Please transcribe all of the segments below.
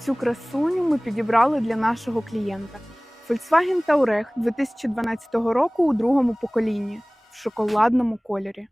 Цю красуню ми підібрали для нашого клієнта. Volkswagen Touareg 2012 року у другому поколінні в шоколадному кольорі.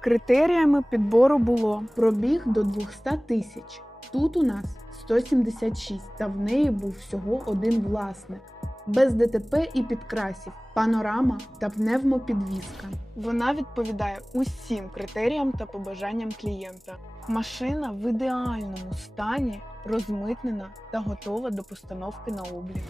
Критеріями підбору було пробіг до 200 тисяч. Тут у нас 176, та в неї був всього один власник. Без ДТП і підкрасів, панорама та пневмопідвізка. Вона відповідає усім критеріям та побажанням клієнта. Машина в ідеальному стані, розмитнена та готова до постановки на облік.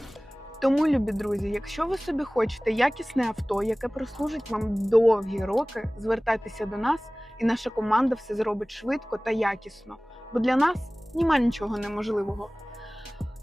Тому, любі друзі, якщо ви собі хочете якісне авто, яке прослужить вам довгі роки, звертайтеся до нас, і наша команда все зробить швидко та якісно. Бо для нас нема нічого неможливого.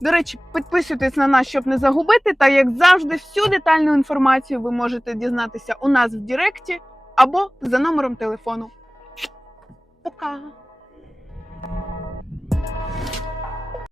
До речі, підписуйтесь на нас, щоб не загубити. Та як завжди, всю детальну інформацію ви можете дізнатися у нас в Директі або за номером телефону. Пока!